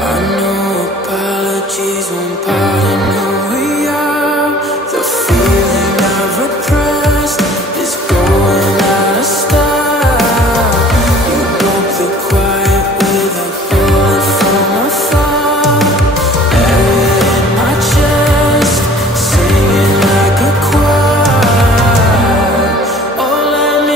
I know apologies won't buy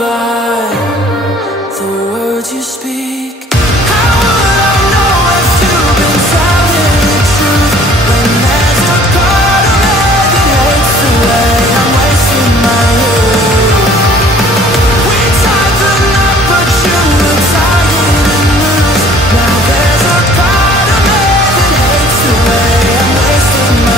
by the words you speak.